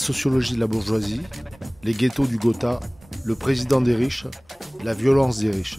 sociologie de la bourgeoisie, les ghettos du Gotha, le président des riches, la violence des riches,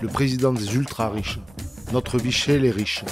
le président des ultra-riches, notre vie chez les riches.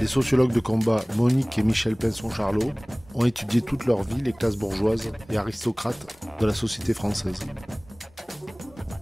Les sociologues de combat Monique et Michel Pinson-Charlot ont étudié toute leur vie les classes bourgeoises et aristocrates de la société française.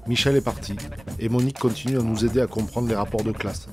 Michel est parti et Monique continue à nous aider à comprendre les rapports de classe,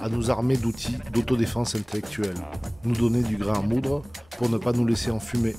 à nous armer d'outils d'autodéfense intellectuelle, nous donner du grain à moudre pour ne pas nous laisser enfumer.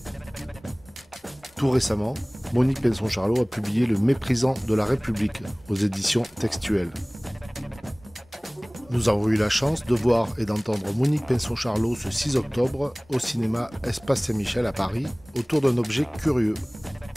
Tout récemment, Monique Pinson-Charlot a publié Le méprisant de la République aux éditions textuelles. Nous avons eu la chance de voir et d'entendre Monique Pinson-Charlot ce 6 octobre au cinéma Espace Saint-Michel à Paris autour d'un objet curieux.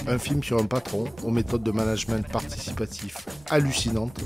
Un film sur un patron aux méthodes de management participatif hallucinantes,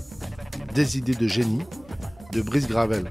des idées de génie de Brice Gravel.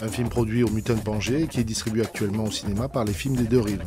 Un film produit au Mutant Pangé qui est distribué actuellement au cinéma par les films des deux rives.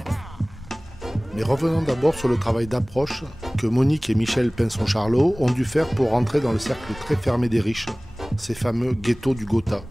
Mais revenons d'abord sur le travail d'approche que Monique et Michel Pinson-Charlot ont dû faire pour rentrer dans le cercle très fermé des riches, ces fameux ghettos du Gotha.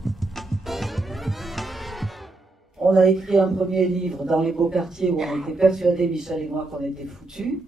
On a écrit un premier livre dans les beaux quartiers où on était persuadés, Michel et moi, qu'on était foutus,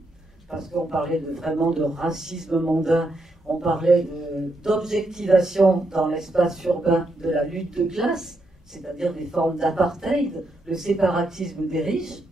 parce qu'on parlait vraiment de racisme mondain, on parlait d'objectivation dans l'espace urbain de la lutte de classe, c'est-à-dire des formes d'apartheid, le séparatisme des riches.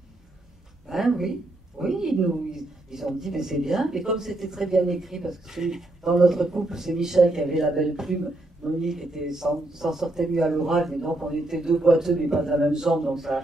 Ben oui, oui, ils, nous, ils, ont dit, mais c'est bien. Et comme c'était très bien écrit, parce que dans notre couple, c'est Michel qui avait la belle plume, Monique était, s'en, sortait mieux à l'oral, mais donc on était deux boiteux, mais pas de la même chambre, donc ça,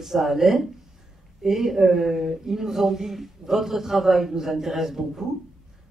ça allait. Et euh, ils nous ont dit, votre travail nous intéresse beaucoup,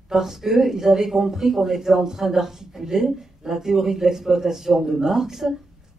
parce qu'ils avaient compris qu'on était en train d'articuler la théorie de l'exploitation de Marx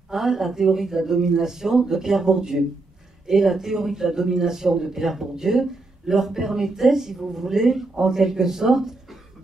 à la théorie de la domination de Pierre Bourdieu. Et la théorie de la domination de Pierre Bourdieu leur permettait, si vous voulez, en quelque sorte,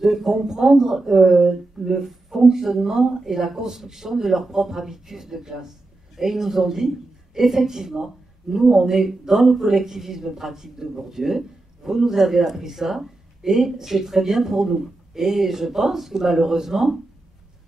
de comprendre euh, le fonctionnement et la construction de leur propre habitus de classe. Et ils nous ont dit, effectivement, nous, on est dans le collectivisme pratique de Bourdieu, vous nous avez appris ça, et c'est très bien pour nous. Et je pense que malheureusement,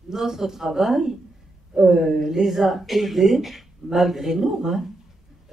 notre travail euh, les a aidés, malgré nous, hein,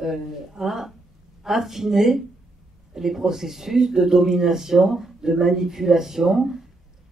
euh, à affiner les processus de domination, de manipulation.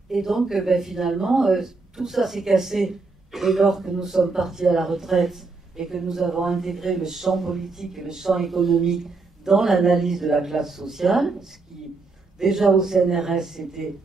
Et donc, euh, ben, finalement, tout ça s'est cassé dès lors que nous sommes partis à la retraite et que nous avons intégré le champ politique et le champ économique dans l'analyse de la classe sociale, ce qui, déjà au CNRS, c'était,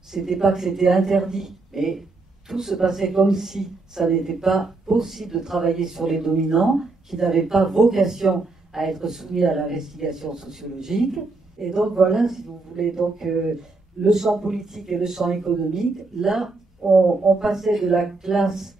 c'était pas que c'était interdit, mais tout se passait comme si ça n'était pas possible de travailler sur les dominants, qui n'avaient pas vocation à être soumis à l'investigation sociologique. Et donc voilà, si vous voulez, donc euh, le champ politique et le champ économique, là, on, passait de la classe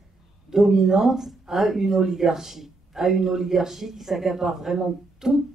dominante à une oligarchie, à une oligarchie qui s'accapare vraiment tout,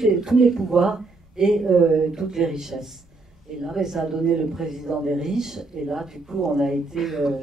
les, tous les pouvoirs et euh, toutes les richesses. Et là, ben, ça a donné le président des riches. Et là, du coup, on a été, euh,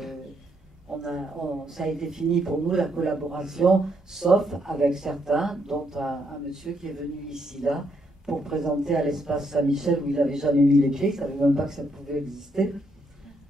ça a été fini pour nous la collaboration, sauf avec certains, dont un, monsieur qui est venu ici là pour présenter à l'espace Saint-Michel où il n'avait jamais mis les pieds, il ne savait même pas que ça pouvait exister,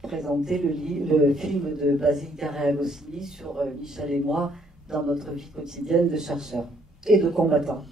présenter le, film de Basile Carré Agostini sur euh, Michel et moi dans notre vie quotidienne de chercheurs et de combattants.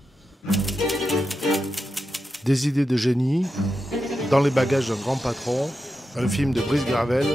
Des idées de génie, dans les bagages d'un grand patron, un film de Brice Gravel,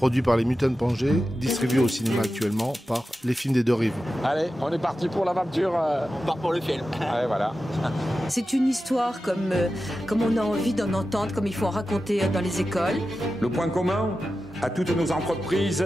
produit par les Mutants Pangé, distribué au cinéma actuellement par Les Films des Deux Rives. Allez, on est parti pour l'aventure. Euh. On part pour le film. Allez, voilà. C'est une histoire comme, euh, comme on a envie d'en entendre, comme il faut en raconter dans les écoles. Le point commun à toutes nos entreprises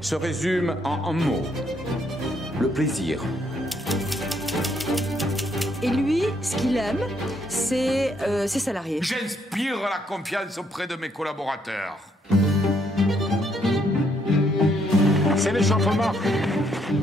se résume en un mot. Le plaisir. Et lui, ce qu'il aime, c'est euh, ses salariés. J'inspire la confiance auprès de mes collaborateurs. C'est l'échauffement.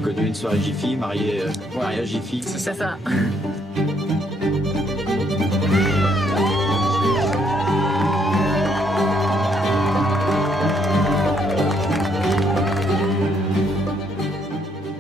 Connu une soirée Jiffy, marié, euh, mariage Jiffy. C'est ça.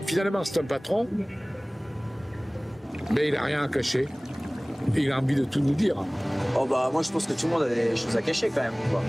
Finalement, c'est un patron mais il n'a rien à cacher. Il a envie de tout nous dire. Oh bah moi je pense que tout le monde a des choses à cacher quand même. Quoi.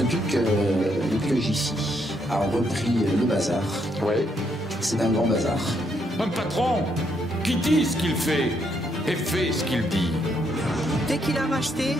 Depuis que, depuis que JC a repris le bazar, ouais. c'est un grand bazar. Un patron qui dit ce qu'il fait et fait ce qu'il dit. Dès qu'il a racheté,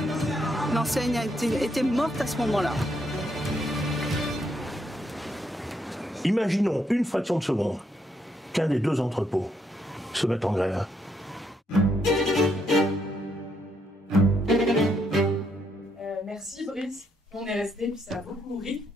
l'enseigne a été, était morte à ce moment-là. Imaginons une fraction de seconde qu'un des deux entrepôts se mette en grève. Euh, merci Brice. On est resté, puis ça a beaucoup ri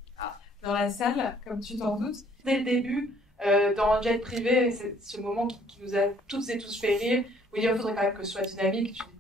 dans la salle, comme tu t'en doutes. Dès le début, euh, dans le jet privé, c'est ce moment qui, nous a tous et tous fait rire, où il dit, il faudrait quand même que ce soit dynamique. Tu dis,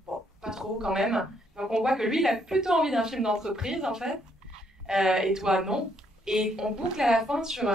pas trop quand même. Donc on voit que lui, il a plutôt envie d'un film d'entreprise, en fait. Euh, et toi, non. Et on boucle à la fin sur,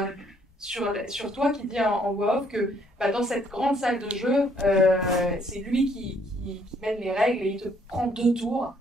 sur, toi qui dit en, en voix off que bah, dans cette grande salle de jeu, euh, c'est lui qui, qui mène les règles et il te prend deux tours.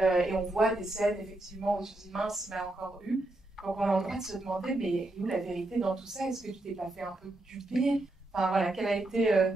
Euh, et on voit des scènes, effectivement, où tu dis, mince, il m'a encore eu. Donc on a le droit de se demander, mais où la vérité dans tout ça Est-ce que tu t'es pas fait un peu duper Enfin voilà, quelle a été euh,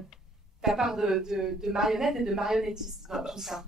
ta part de, de, de, marionnette et de marionnettiste dans tout ça?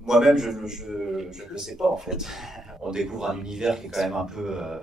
Moi-même, je ne je, je le sais pas en fait. On découvre un univers qui est quand même un peu... Euh,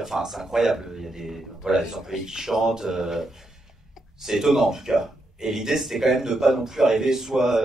enfin, c'est incroyable. Il y a des, voilà, des employés qui chantent. Euh, c'est étonnant en tout cas. Et l'idée, c'était quand même de ne pas non plus arriver soit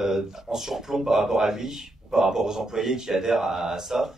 en surplomb par rapport à lui, par rapport aux employés qui adhèrent à, à ça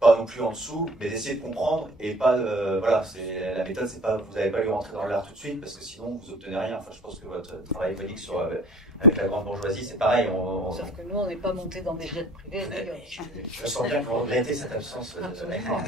pas non plus en dessous, mais d'essayer de comprendre et pas, euh, voilà, c'est la méthode, c'est pas, vous n'allez pas lui rentrer dans l'art tout de suite parce que sinon vous obtenez rien. Enfin, je pense que votre travail sur euh, avec la grande bourgeoisie, c'est pareil. On, on... Sauf que nous, on n'est pas monté dans des jets privés. Je, je, sens bien que vous regrettez cette absence de Absolument.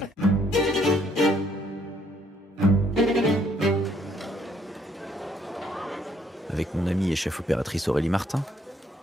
Avec mon amie et chef opératrice Aurélie Martin,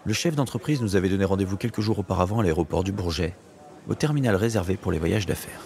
le chef d'entreprise nous avait donné rendez-vous quelques jours auparavant à l'aéroport du Bourget au terminal réservé pour les voyages d'affaires.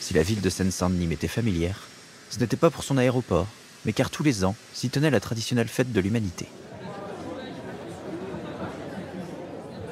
Si la ville de Seine-Saint-Denis m'était familière, ce n'était pas pour son aéroport, mais car tous les ans s'y tenait la traditionnelle fête de l'humanité.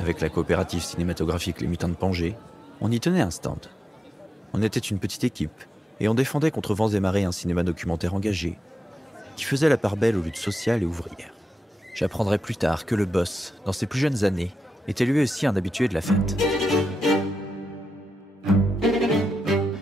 Avec la coopérative cinématographique Les Mutins de Pangée, on y tenait un stand. On était une petite équipe, et on défendait contre vents et marées un cinéma documentaire engagé, qui faisait la part belle aux luttes sociales et ouvrières. J'apprendrai plus tard que le boss, dans ses plus jeunes années, était lui aussi un habitué de la fête.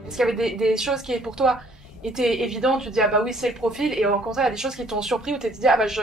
Est-ce qu'il y avait des, choses qui, pour toi, étaient évidentes Tu te dis, ah bah oui, c'est le profil, et au contraire, il y a des choses qui t'ont surpris où tu te dis, ah bah je.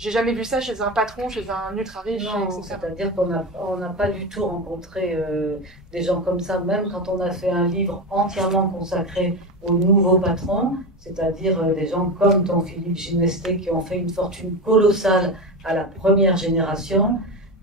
J'ai jamais vu ça chez un patron, chez un ultra riche, non, c'est-à-dire qu'on n'a on n'a pas du tout rencontré euh, des gens comme ça, même quand on a fait un livre entièrement consacré aux nouveaux patrons, c'est-à-dire euh, des gens comme ton Philippe Ginesté qui ont fait une fortune colossale à la première génération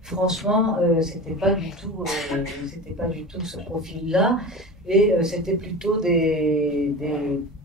franchement, euh, c'était pas du tout, euh, c'était pas du tout ce profil-là, et euh, c'était plutôt des,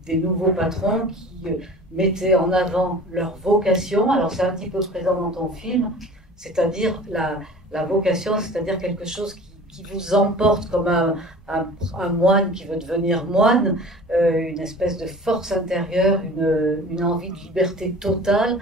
nouveaux patrons qui euh, mettaient en avant leur vocation. Alors c'est un petit peu présent dans ton film, c'est-à-dire la, vocation, c'est-à-dire quelque chose qui, vous emporte comme un, moine qui veut devenir moine, une espèce de force intérieure, une, une envie de liberté totale,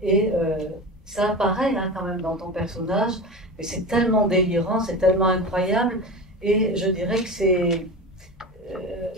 et ça apparaît hein, quand même dans ton personnage, mais c'est tellement délirant, c'est tellement incroyable, et je dirais que c'est euh,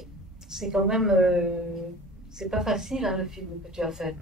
c'est quand même euh, c'est pas facile hein, le film que tu as fait.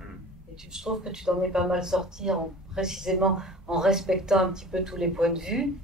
Et tu, je trouve que tu t'en es pas mal sorti en, précisément en respectant un petit peu tous les points de vue.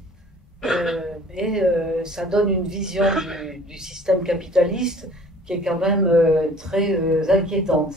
Euh, et euh, ça donne une vision du, du, système capitaliste qui est quand même très inquiétante.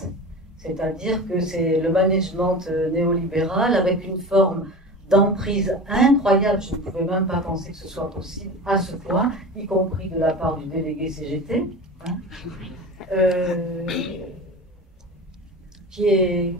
C'est-à-dire que c'est le management euh, néolibéral avec une forme d'emprise incroyable. Je ne pouvais même pas penser que ce soit possible à ce point, y compris de la part du délégué CGT, hein, euh, qui, est,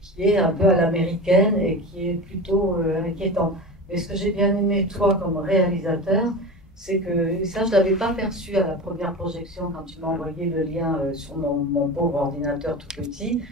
qui est un peu à l'américaine et qui est plutôt euh, inquiétant. Mais ce que j'ai bien aimé, toi, comme réalisateur, c'est que ça, je ne l'avais pas perçu à la première projection quand tu m'as envoyé le lien euh, sur mon, pauvre ordinateur tout petit.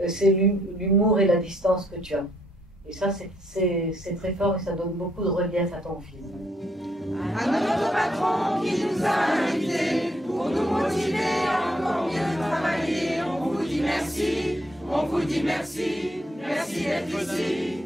Euh, c'est l'humour et la distance que tu as. Et ça, c'est très fort et ça donne beaucoup de relief à ton film. À notre patron qui nous a invités pour nous motiver à encore travailler, on vous dit merci, on vous dit merci, merci d'être ici.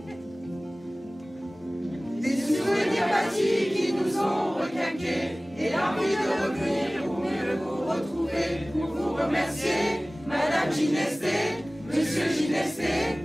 Des souvenirs bâtis qui nous ont requinqués et l'envie de revenir pour mieux vous retrouver, pour vous remercier, Madame Ginesté, Monsieur Ginesté.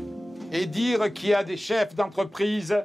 Et dire qu'il y a des chefs d'entreprise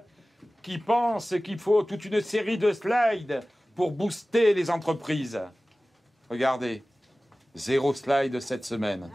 qui pensent qu'il faut toute une série de slides pour booster les entreprises. Regardez, zéro slide cette semaine.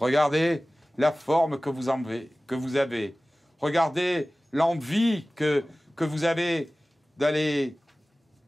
Regardez, la forme que vous, avez. Regardez l'envie que, que vous avez d'aller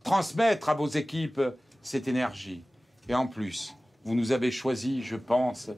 transmettre à vos équipes cette énergie. Et en plus, vous nous avez choisi, je pense,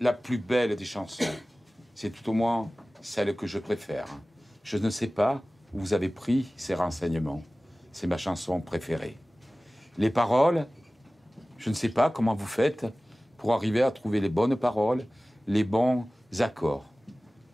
la plus belle des chansons. C'est tout au moins celle que je préfère. Je ne sais pas où vous avez pris ces renseignements. C'est ma chanson préférée. Les paroles, je ne sais pas comment vous faites pour arriver à trouver les bonnes paroles, les bons accords.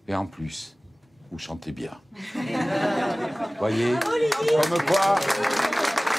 Et en plus, vous chantez bien. Voyez Comme quoi,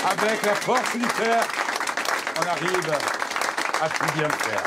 avec la force du cœur, on arrive à tout bien faire.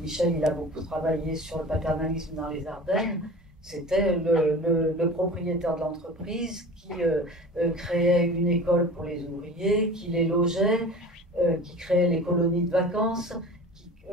Michel, il a beaucoup travaillé sur le paternalisme dans les Ardennes. C'était le, le, propriétaire de l'entreprise qui euh, euh, créait une école pour les ouvriers, qui les logeait, euh, qui créait les colonies de vacances,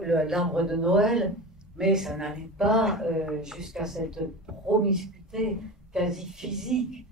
l'arbre de Noël. Mais ça n'allait pas jusqu'à cette promiscuité quasi physique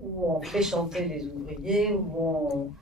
où on fait chanter les ouvriers, où on,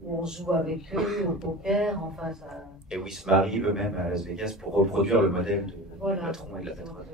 où on joue avec eux au poker. Enfin, ça et où ils se marient eux-mêmes à Las Vegas pour reproduire le modèle de voilà. patron et de la patronne.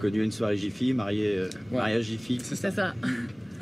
Connu une soirée Jiffy, marié, euh, ouais. mariage Jiffy. C'est ça.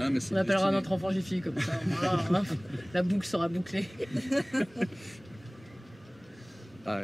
Ah, On appellera notre enfant Jiffy comme ça. Voilà, la boucle sera bouclée. ah.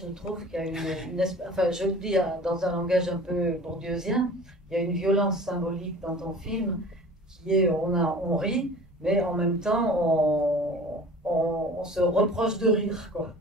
je trouve qu'il y a une, enfin je le dis dans un langage un peu bourdieusien, il y a une violence symbolique dans ton film qui est on, a, on rit, mais en même temps on, on, se reproche de rire. Quoi.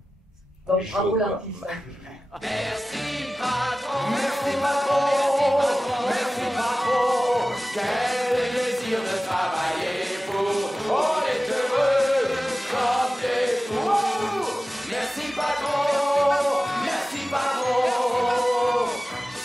Donc bravo l'artiste. Merci patron, merci patron, merci patron, quel plaisir de travailler pour on est heureux comme des fous. Merci patron, merci patron,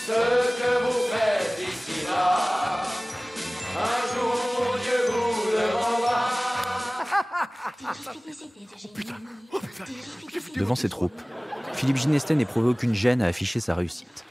ce que vous faites ici là, un jour Dieu vous le rendra. Devant ses troupes, Philippe Ginestès n'éprouvait aucune gêne à afficher sa réussite.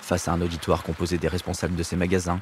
Face à un auditoire composé des responsables de ses magasins,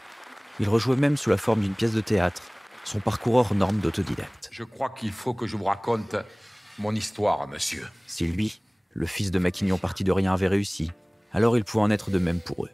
il rejouait même sous la forme d'une pièce de théâtre son parcours hors norme d'autodidacte. Je crois qu'il faut que je vous raconte mon histoire, monsieur. Si lui, le fils de Maquignon parti de rien, avait réussi, alors il pouvait en être de même pour eux.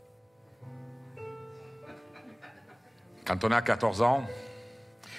Quand on a 14 ans,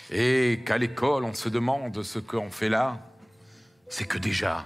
et qu'à l'école on se demande ce qu'on fait là, c'est que déjà,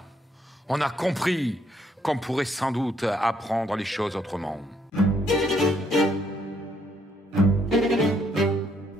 on a compris qu'on pourrait sans doute apprendre les choses autrement.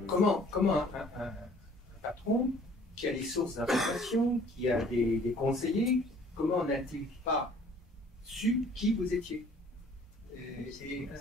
Comment, comment un, patron qui a des sources d'information, qui a des, conseillers, comment n'a-t-il pas su qui vous étiez? Et, euh,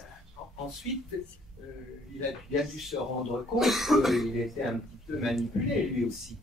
ensuite, euh, il, a, il, a, dû se rendre compte qu'il était un petit peu manipulé lui aussi.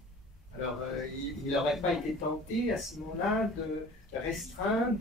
Alors, euh, il n'aurait pas été tenté à ce moment-là de restreindre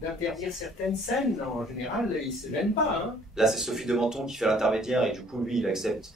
d'interdire certaines scènes. En général, il ne se gêne pas. Hein. Là, c'est Sophie de Menton qui fait l'intermédiaire et du coup, lui, il accepte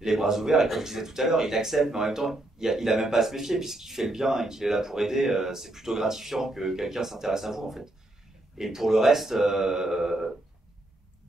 les bras ouverts. Et comme je disais tout à l'heure, il accepte, mais en même temps, il n'a même pas à se méfier puisqu'il fait le bien et qu'il est là pour aider. Euh, c'est plutôt gratifiant que quelqu'un s'intéresse à vous, en fait. Et pour le reste, euh,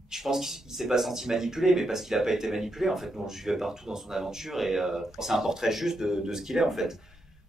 je pense qu'il s'est pas senti manipulé, mais parce qu'il n'a pas été manipulé. En fait, nous on le suivait partout dans son aventure et euh, c'est un portrait juste de, ce qu'il est en fait.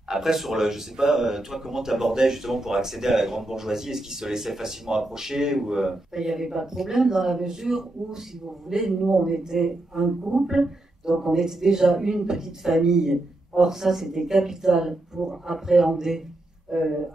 Après, sur le, je sais pas, euh, toi, comment t'abordais justement pour accéder à la grande bourgeoisie? Est-ce qu'il se laissait facilement approcher ou euh? Il n'y avait pas de problème dans la mesure où, si vous voulez, nous on était un couple, donc on était déjà une petite famille. Or ça, c'était capital pour appréhender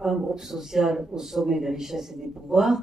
un groupe social au sommet des richesses et des pouvoirs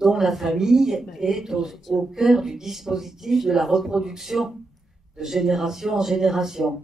dont la famille est au, cœur du dispositif de la reproduction de génération en génération.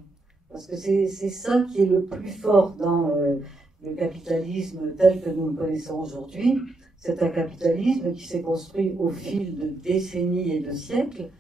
Parce que c'est ça qui est le plus fort dans euh, le capitalisme tel que nous le connaissons aujourd'hui. C'est un capitalisme qui s'est construit au fil de décennies et de siècles,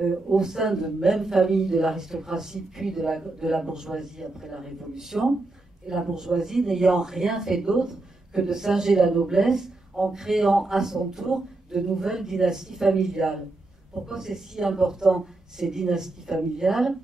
euh, au sein de même famille de l'aristocratie puis de la, de la bourgeoisie après la Révolution, et la bourgeoisie n'ayant rien fait d'autre que de singer la noblesse en créant à son tour de nouvelles dynasties familiales. Pourquoi c'est si important ces dynasties familiales?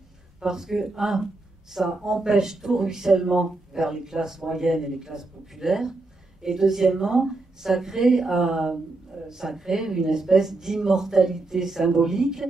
Parce que, un, ça empêche tout ruissellement vers les classes moyennes et les classes populaires, Et deuxièmement, ça crée, euh, une espèce d'immortalité symbolique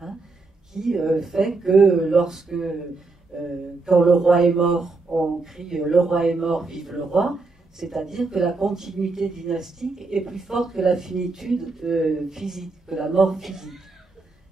hein, qui euh, fait que lorsque, euh, quand le roi est mort, on crie le roi est mort, vive le roi, c'est-à-dire que la continuité dynastique est plus forte que la finitude euh, physique, que la mort physique.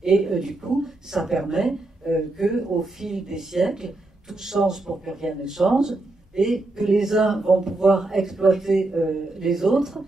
Et euh, du coup, ça permet euh, que, au fil des siècles, tout change pour que rien ne change, et que les uns vont pouvoir exploiter euh, les autres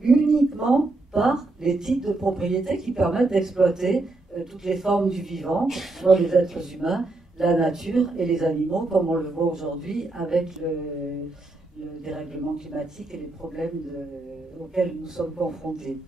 uniquement par les titres de propriété qui permettent d'exploiter toutes les formes du vivant, soit les êtres humains, la nature et les animaux, comme on le voit aujourd'hui avec le, le dérèglement climatique et les problèmes de- auxquels nous sommes confrontés.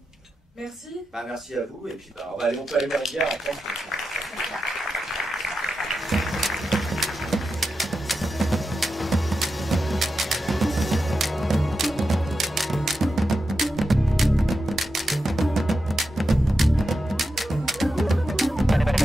Merci. Bah, merci à vous, et puis bah, on, va aller, on peut aller bière ensemble.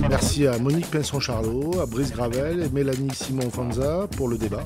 Merci à Monique Pinson-Charlot, à Brice Gravel et Mélanie Simon-Fanza pour le débat.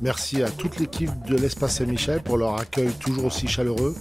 Merci à toute l'équipe de l'Espace Saint-Michel pour leur accueil toujours aussi chaleureux.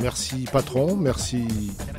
Merci patron, merci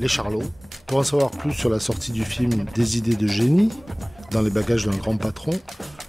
les Charlots. Pour en savoir plus sur la sortie du film Des idées de génie dans les bagages d'un grand patron,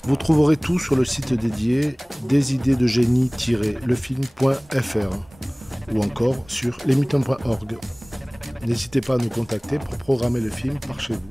vous trouverez tout sur le site dédié desidéesdegénie-lefilm.fr ou encore sur lesmutants.org. N'hésitez pas à nous contacter pour programmer le film par chez vous.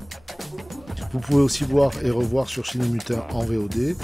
Vous pouvez aussi voir et revoir sur Cinémutin en VOD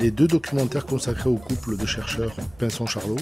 les deux documentaires consacrés au couple de chercheurs Pinson-Charlot,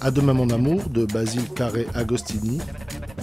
À demain mon amour de Basile Carré Agostini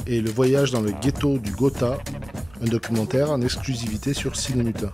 et Le voyage dans le ghetto du Gotha, un documentaire en exclusivité sur Cinémutin.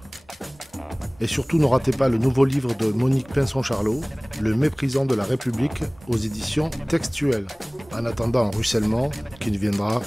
Et surtout ne ratez pas le nouveau livre de Monique Pinson-Charlot, Le méprisant de la République aux éditions textuelles. En attendant un ruissellement qui ne viendra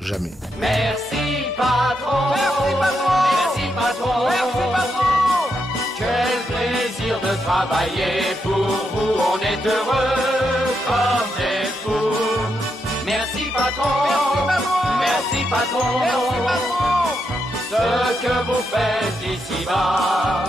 jamais. Merci patron Merci patron Merci patron Merci patron de travailler pour vous On est heureux comme des fous. Merci patron. Merci patron. Merci patron. Ce que vous faites ici-bas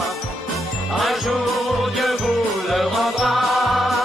Un jour Dieu vous le rendra